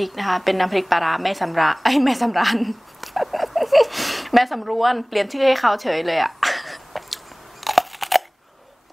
พริกนะคะ เป็นน้ำพริกปลาร้าแม่สำราไอ้แม่สำราญแม่สำรวน เปลี่ยนชื่อให้เขาเฉยเลยอะ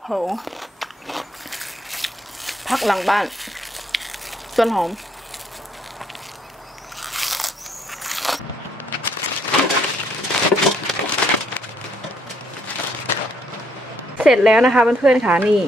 โหพักหลังบ้านส่วนหอมเสร็จแล้วนะคะเพื่อนๆค่ะนี่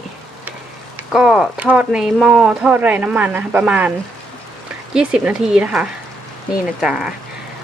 ก็ทอดในหม้อทอดไร้น้ำมันนะคะประมาณ 20 นาทีนะคะ นี่นะจ๊ะ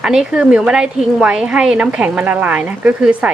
อันนี้คือมิวไม่ได้ทิ้งไว้ให้น้ำแข็งมันละลายนะ ก็คือใส่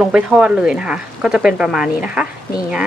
ลงไปทอดเลยนะคะ ก็จะเป็นประมาณนี้นะคะ นี่นะ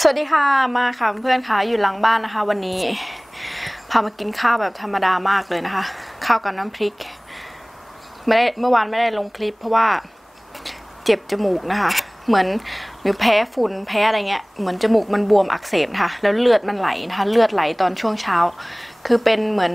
สวัสดีค่ะมาค่ะเพื่อนค่ะอยู่หลังบ้านนะคะ วันนี้พามากินข้าวแบบธรรมดามากเลยนะคะ ข้าวกับน้ำพริกไม่ได้เมื่อวานไม่ได้ลงคลิปเพราะว่าเจ็บจมูกนะคะ เหมือนหรือแพ้ฝุ่นแพ้อะไรเงี้ยเหมือนจมูกมันบวมอักเสบนะคะแล้วเลือดมันไหลนะคะเลือดไหลตอนช่วงเช้า คือเป็นเหมือน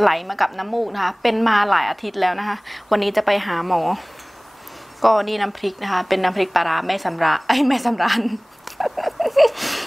ไหลมากับน้ำมูกนะคะ เป็นมาหลายอาทิตย์แล้วนะคะ วันนี้จะไปหาหมอ ก็นี่น้ำพริกนะคะ เป็นน้ำพริกปลาร้าแม่สำราไอ้แม่สำราญ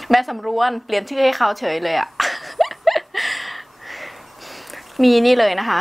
แม่สำรวนเปลี่ยนชื่อให้เขาเฉยเลยอะมีนี่เลยนะคะ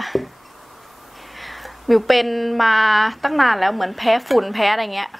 มิวเป็นมาตั้งนานแล้วเหมือนแพ้ฝุ่นแพ้อะไรเงี้ย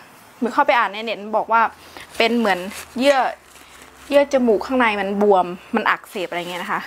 มิวเข้าไปอ่านในเน็ตบอกว่าเป็นเหมือนเยื่อเยื่อจมูกข้างในมันบวมมันอักเสบอะไรเงี้ยนะคะ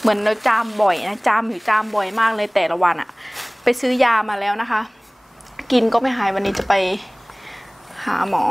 เหมือนเราจามบ่อยนะจามอยู่จามบ่อยมากเลยแต่ละวันอะไปซื้อยามาแล้วนะคะ กินก็ไม่หายวันนี้จะไปหาหมอ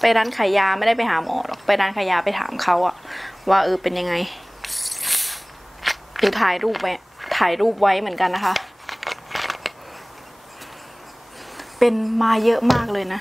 ไปร้านขายยาไม่ได้ไปหาหมอหรอกไปร้านขายยาไปถามเขาอะว่าเออเป็นยังไงหรือถ่ายรูปไว้ถ่ายรูปไว้เหมือนกันนะคะ เป็นมาเยอะมากเลยนะ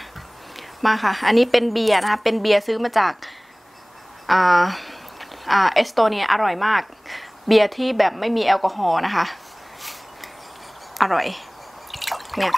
มาค่ะ อันนี้เป็นเบียร์นะคะ เป็นเบียร์ซื้อมาจากอ่าอ่าเอสโตเนียอร่อยมาก เบียร์ที่แบบไม่มีแอลกอฮอล์นะคะ อร่อย เนี่ย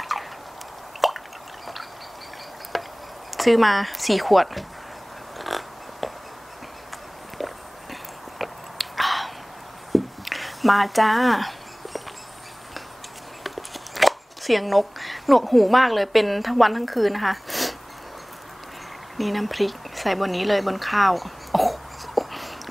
ซื้อมาสี่ขวดมาจ้า สียงนก หนวกหูมากเลยเป็นทั้งวันทั้งคืนนะคะ นี่น้ำพริกใส่บนนี้เลยบนข้าว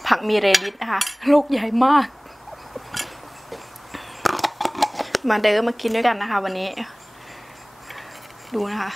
ผักมีเรดิสนะคะ ลูกใหญ่มาก มาเดินมากินด้วยกันนะคะ วันนี้ ดูนะคะ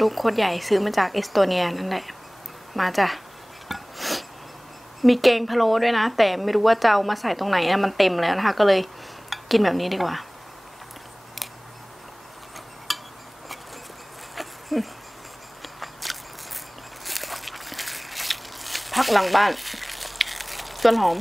ลูกโคตรใหญ่ซื้อมาจากเอสโตเนียนั่นแหละ มาจ้ะมีเกงพะโล้ด้วยนะ แต่ไม่รู้ว่าจะเอามาใส่ตรงไหนนะมันเต็มแล้วนะคะ ก็เลยกินแบบนี้ดีกว่า พักหลังบ้านส่วนหอม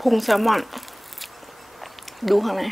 พุงแซลมอน ดูข้างใน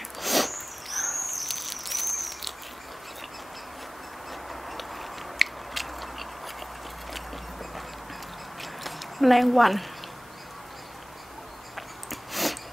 แมลงวัน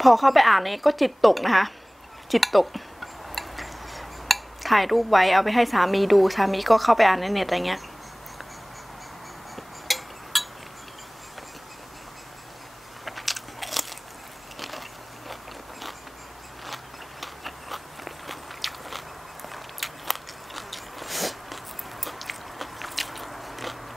พอเข้าไปอ่านเนี่ยก็จิตตกนะคะ จิตตก ถ่ายรูปไว้เอาไปให้สามีดูสามีก็เข้าไปอ่านในเน็ตอะไรเงี้ย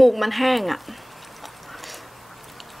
มูกมันแห้งอะ่ะ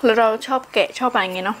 แล้วเราชอบแกะชอบอะไรเงี้ยเนาะ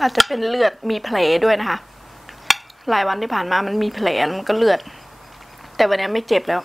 อาจจะเป็นเลือดมีแผลด้วยนะคะ หลายวันที่ผ่านมามันมีแผลแล้วมันก็เลือด แต่วันนี้ไม่เจ็บแล้ว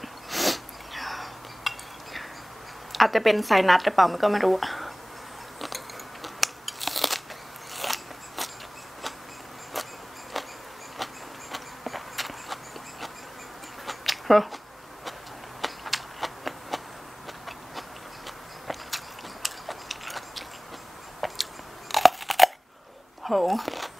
อาจจะเป็นไซนัสหรือเปล่ามันก็ไม่รู้อะ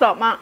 กรอบมาก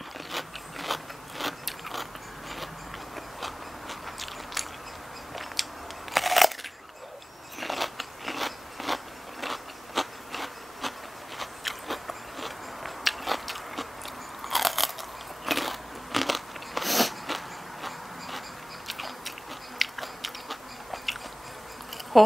โห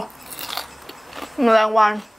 แมลงวัน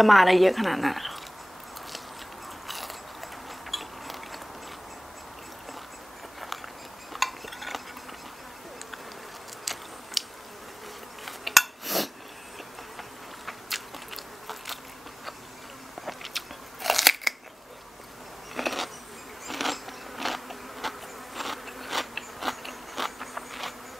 จะมาอะไรเยอะขนาดนั้น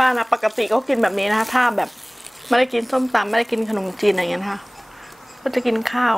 บ้านๆนะปกติก็กินแบบนี้นะคะถ้าแบบไม่ได้กินส้มตำไม่ได้กินขนมจีนอะไรเงี้ยนะคะก็จะกินข้าว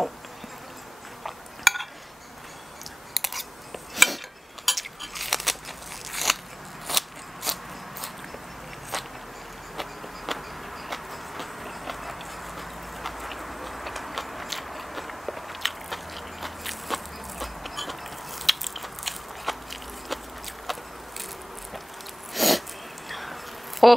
โอ้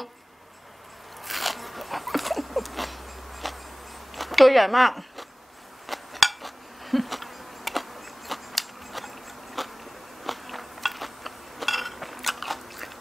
ตัวใหญ่มาก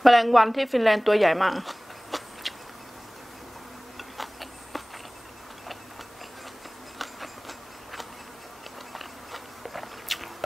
แมลงวันที่ฟินแลนด์ตัวใหญ่มาก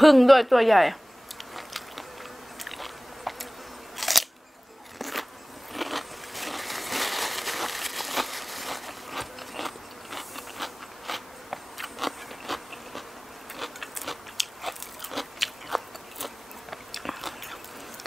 พึ่งด้วยตัวใหญ่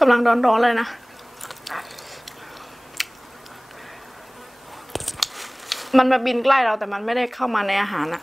ำลังร้อนๆเลยนะ มันมาบินใกล้เราแต่มันไม่ได้เข้ามาในอาหารอะ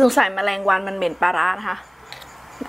สงสัยแมลงวันมันเหม็นปลาร้านะคะ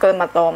เกินมาตอม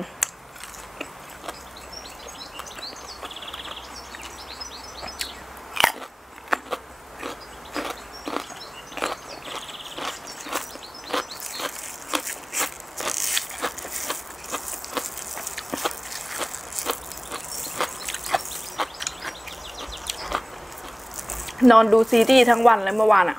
นอนดูซีรีส์ทั้งวันเลยเมื่อวานอะ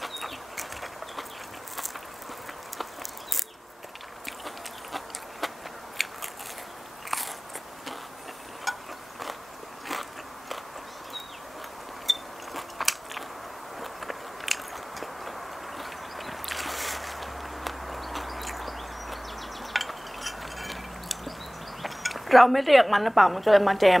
เราไม่เรียกมันหรือเปล่ามันก็เลยมาแจม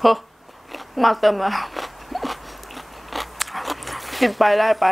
เฮ้มาเติมแล้วกินไปได้ไป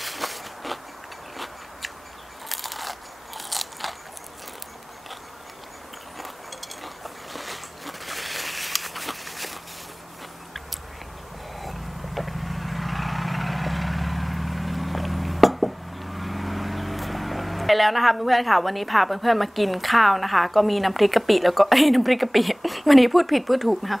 แล้วนะคะเพื่อนๆค่ะ วันนี้พาเพื่อนๆมากินข้าวนะคะ ก็มีน้ำพริกกะปิแล้วก็เอ้น้ำพริกกะปิวันนี้พูดผิดพูดถูกนะคะ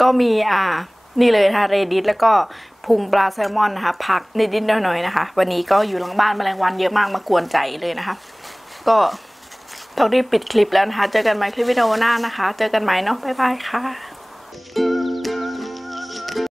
ก็มีอ่านี่เลยนะคะเรดิสแล้วก็พุงปลาแซลมอนนะคะ ผักนิดๆหน่อยๆนะคะ วันนี้ก็อยู่หลังบ้านแมลงวันเยอะมากมากวนใจเลยนะคะ ก็ต้องรีบปิดคลิปแล้วนะคะ เจอกันใหม่คลิปวิดีโอหน้านะคะ เจอกันใหม่เนาะบ๊ายบายค่ะ